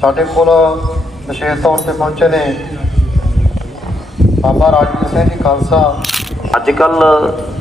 ਸਾਡੇ ਕੋਲ ਵਿਸ਼ੇਸ਼ ਤੌਰ ਤੇ ਪਹੁੰਚੇ ਨੇ ਬਾਬਾ ਰਾਜਵੀਰ ਸਿੰਘ ਜੀ ਖਾਲਸਾ। ਅੱਜ ਕੱਲ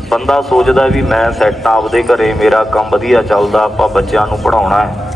ਬੰਦਾ ਸੋਚਦਾ ਵੀ ਮੈਂ ਸੈੱਟ ਆਪਦੇ ਘਰੇ, ਮੇਰਾ ਕੰਮ ਵਧੀਆ ਚੱਲਦਾ, ਆਪਾਂ ਬੱਚਿਆਂ ਨੂੰ ਪੜਾਉਣਾ ਹੈ।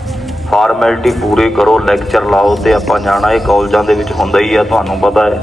ਫਾਰਮੈਲਿਟੀ ਪੂਰੇ ਕਰੋ ਲੈਕਚਰ ਲਾਓ ਤੇ ਆਪਾਂ ਜਾਣਾ ਇਹ ਕਾਲਜਾਂ ਦੇ ਵਿੱਚ ਹੁੰਦਾ ਹੀ ਆ, ਤੁਹਾਨੂੰ ਪਤਾ ਹੈ।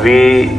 ਵੀ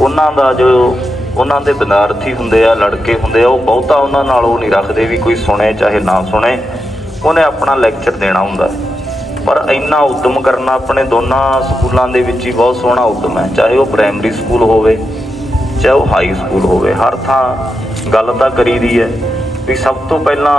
ਉਹਨਾਂ ਦਾ ਜੋ ਉਹਨਾਂ ਦੇ ਵਿਦਿਆਰਥੀ ਹੁੰਦੇ ਆ, ਲੜਕੇ ਹੁੰਦੇ ਆ, ਉਹ ਬਹੁਤਾ ਉਹਨਾਂ ਨਾਲ ਉਹ ਨਹੀਂ ਰੱਖਦੇ ਵੀ ਕੋਈ ਸੁਣੇ ਚਾਹੇ ਨਾ ਸੁਣੇ। ਉਹਨੇ ਆਪਣਾ ਲੈਕਚਰ ਦੇਣਾ ਹੁੰਦਾ। ਪਰ ਇੰਨਾ ਉਦਮ ਕਰਨਾ ਆਪਣੇ ਦੋਨਾਂ ਸਕੂਲਾਂ ਦੇ ਵਿੱਚ ਹੀ ਬਹੁਤ ਸੋਹਣਾ ਉਦਮ ਹੈ। ਚਾਹੇ ਉਹ ਪ੍ਰਾਇਮਰੀ ਸਕੂਲ ਹੋਵੇ, ਚਾਹੇ ਉਹ ਹਾਈ ਸਕੂਲ ਹੋਵੇ, ਹਰ ਥਾਂ ਗੱਲ ਤਾਂ ਕਰੀਦੀ ਹੈ ਵੀ ਸਭ ਤੋਂ ਪਹਿਲਾਂ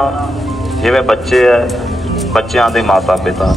ਜਿਵੇਂ ਬੱਚੇ ਹੈ, ਬੱਚਿਆਂ ਦੇ ਮਾਤਾ ਪਿਤਾ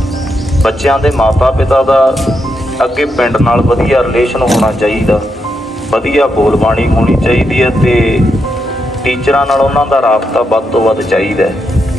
ਬੱਚਿਆਂ ਦੇ ਮਾਤਾ ਪਿਤਾ ਦਾ ਅੱਗੇ ਪਿੰਡ ਨਾਲ ਵਧੀਆ ਰਿਲੇਸ਼ਨ ਹੋਣਾ ਚਾਹੀਦਾ। ਵਧੀਆ ਬੋਲਬਾਣੀ ਹੋਣੀ ਚਾਹੀਦੀ ਹੈ ਤੇ ਟੀਚਰਾਂ ਨਾਲ ਉਹਨਾਂ ਦਾ ਰਾਬਤਾ ਵੱਧ ਤੋਂ ਵੱਧ ਚਾਹੀਦਾ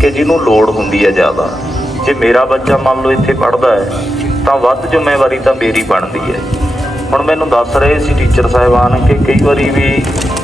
ਕਿ ਜਿਹਨੂੰ ਲੋੜ ਹੁੰਦੀ ਹੈ ਜ਼ਿਆਦਾ। ਜੇ ਮੇਰਾ ਬੱਚਾ ਮੰਨ ਲਓ ਇੱਥੇ ਪੜ੍ਹਦਾ ਹੈ, ਤਾਂ ਵੱਧ ਜ਼ਿੰਮੇਵਾਰੀ ਤਾਂ ਮੇਰੀ ਬਣਦੀ ਹੈ। ਹੁਣ ਮੈਨੂੰ ਦੱਸ ਰਹੇ ਸੀ ਟੀਚਰ ਸਾਹਿਬਾਨ ਕਿ ਕਈ ਵਾਰੀ ਵੀ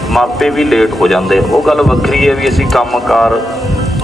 ਮਾਪੇ ਵੀ ਲੇਟ ਹੋ ਜਾਂਦੇ ਉਹ ਗੱਲ ਵੱਖਰੀ ਹੈ ਵੀ ਅਸੀਂ ਕੰਮਕਾਰ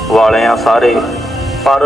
ਵਾਲੇ ਆ ਸਾਰੇ, ਪਰ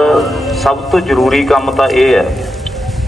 ਸਭ ਤੋਂ ਜ਼ਰੂਰੀ ਕੰਮ ਤਾਂ ਇਹ ਹੈ।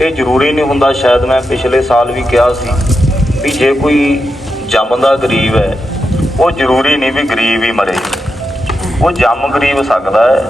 ਇਹ ਜ਼ਰੂਰੀ ਨਹੀਂ ਹੁੰਦਾ, ਸ਼ਾਇਦ ਮੈਂ ਪਿਛਲੇ ਸਾਲ ਵੀ ਕਿਹਾ ਸੀ ਵੀ ਜੇ ਕੋਈ ਜੰਮਦਾ ਗਰੀਬ ਹੈ, ਉਹ ਜ਼ਰੂਰੀ ਨਹੀਂ ਵੀ ਗਰੀਬ ਹੀ ਮਰੇ। ਉਹ ਜੰਮ ਗਰੀਬ ਸਕਦਾ ਹੈ।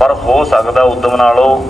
ਪਰ ਹੋ ਸਕਦਾ ਉਦਮ ਨਾਲ ਉਹ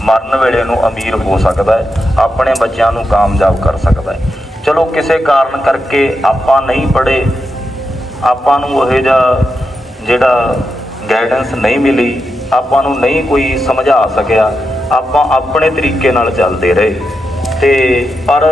ਮਰਨ ਵੇਲੇ ਨੂੰ ਅਮੀਰ ਹੋ ਸਕਦਾ ਹੈ, ਆਪਣੇ ਬੱਚਿਆਂ ਨੂੰ ਕਾਮਯਾਬ ਕਰ ਸਕਦਾ ਹੈ। ਚਲੋ ਕਿਸੇ ਕਾਰਨ ਕਰਕੇ ਆਪਾਂ ਨਹੀਂ ਪੜ੍ਹੇ, ਆਪਾਂ ਨੂੰ ਉਹ ਜਿਹਾ ਜਿਹੜਾ ਗਾਈਡੈਂਸ ਨਹੀਂ ਮਿਲੀ, ਆਪਾਂ ਨੂੰ ਨਹੀਂ ਕੋਈ ਸਮਝਾ ਸਕਿਆ, ਆਪਾਂ ਆਪਣੇ ਤਰੀਕੇ ਨਾਲ ਚੱਲਦੇ ਰਹੇ। ਤੇ ਪਰ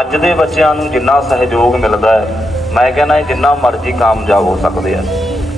ਅੱਜ ਦੇ ਬੱਚਿਆਂ ਨੂੰ ਜਿੰਨਾ ਸਹਿਯੋਗ ਮਿਲਦਾ ਹੈ, ਮੈਂ ਕਹਿੰਦਾ ਜਿੰਨਾ ਮਰਜ਼ੀ ਕਾਮਯਾਬ ਹੋ ਸਕਦੇ ਆ।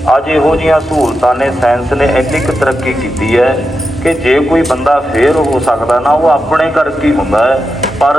ਅੱਜ ਇਹੋ ਜਿਹੀਆਂ ਸਹੂਲਤਾਂ ਨੇ, ਸਾਇੰਸ ਨੇ ਇੰਨੀ ਕੁ ਤਰੱਕੀ ਕੀਤੀ ਹੈ ਕਿ ਜੇ ਕੋਈ ਬੰਦਾ ਫੇਰ ਹੋ ਸਕਦਾ ਨਾ, ਉਹ ਆਪਣੇ ਕਰਕੇ ਹੀ ਹੁੰਦਾ ਹੈ? ਪਰ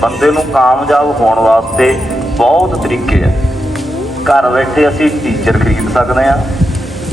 ਬੰਦੇ ਨੂੰ ਕਾਮਯਾਬ ਹੋਣ ਵਾਸਤੇ ਬਹੁਤ ਤਰੀਕੇ ਆ। ਘਰ ਬੈਠੇ ਅਸੀਂ ਟੀਚਰ ਖਰੀਦ ਸਕਦੇ ਹਾਂ,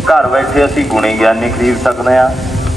ਘਰ ਬੈਠੇ ਅਸੀਂ ਗੁਣੀ ਗਿਆਨੀ ਖਰੀਦ ਸਕਦੇ ਹਾਂ।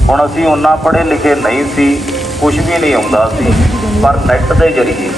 ਹੁਣ ਅਸੀਂ ਉਹਨਾਂ ਪੜ੍ਹੇ ਲਿਖੇ ਨਹੀਂ ਸੀ ਕੁਝ ਵੀ ਨਹੀਂ ਆਉਂਦਾ ਸੀ, ਪਰ ਨੈੱਟ ਦੇ ਜ਼ਰੀਏ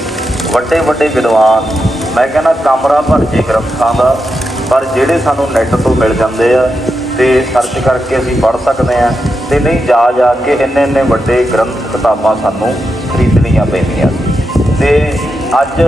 ਵੱਡੇ ਵੱਡੇ ਵਿਦਵਾਨ, ਮੈਂ ਕਹਿੰਦਾ ਕਮਰਾ ਭਰ ਜੇ ਗ੍ਰੰਥਾਂ ਦਾ ਪਰ ਜਿਹੜੇ ਸਾਨੂੰ ਨੈੱਟ ਤੋਂ ਮਿਲ ਜਾਂਦੇ ਆ ਤੇ ਸਰਚ ਕਰਕੇ ਅਸੀਂ ਪੜ੍ਹ ਸਕਦੇ ਆ ਤੇ ਨਹੀਂ ਜਾ ਜਾ ਕੇ ਇੰਨੇ ਇੰਨੇ ਵੱਡੇ ਗ੍ਰੰਥ ਕਿਤਾਬਾਂ ਸਾਨੂੰ ਖਰੀਦਣੀਆਂ ਪੈਂਦੀਆਂ। ਸੀ ਤੇ ਅੱਜ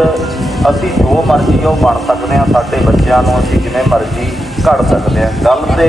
ਅਸੀਂ ਜੋ ਮਰਜ਼ੀ ਉਹ ਬਣ ਸਕਦੇ ਹਾਂ ਸਾਡੇ ਬੱਚਿਆਂ ਨੂੰ ਅਸੀਂ ਜਿਵੇਂ ਮਰਜ਼ੀ ਘੜ ਸਕਦੇ ਹਾਂ ਗੱਲ ਤੇ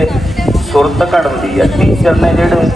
ਸੁਰਤ ਘੜਦੀ ਹੈ ਟੀਚਰ ਨੇ ਜਿਹੜੇ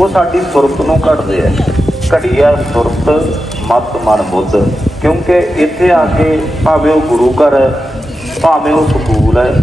ਉਹ ਸਾਡੀ ਸੁਰਤ ਨੂੰ ਘੜਦੇ ਆ। ਘੜੀਆ ਸੁਰਤ ਮਤ ਮਨ ਬੁੱਧ। ਕਿਉਂਕਿ ਇੱਥੇ ਆ ਕੇ ਭਾਵੇਂ ਉਹ ਗੁਰੂ ਘਰ, ਭਾਵੇਂ ਉਹ ਸਕੂਲ ਹੈ।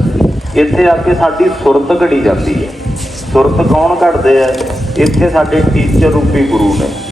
ਇੱਥੇ ਆ ਕੇ ਸਾਡੀ ਸੁਰਤ ਘੜੀ ਜਾਂਦੀ ਹੈ। ਸੁਰਤ ਕੌਣ ਘੜਦੇ ਆ? ਇੱਥੇ ਸਾਡੇ ਟੀਚਰ ਰੂਪੀ ਗੁਰੂ ਨੇ।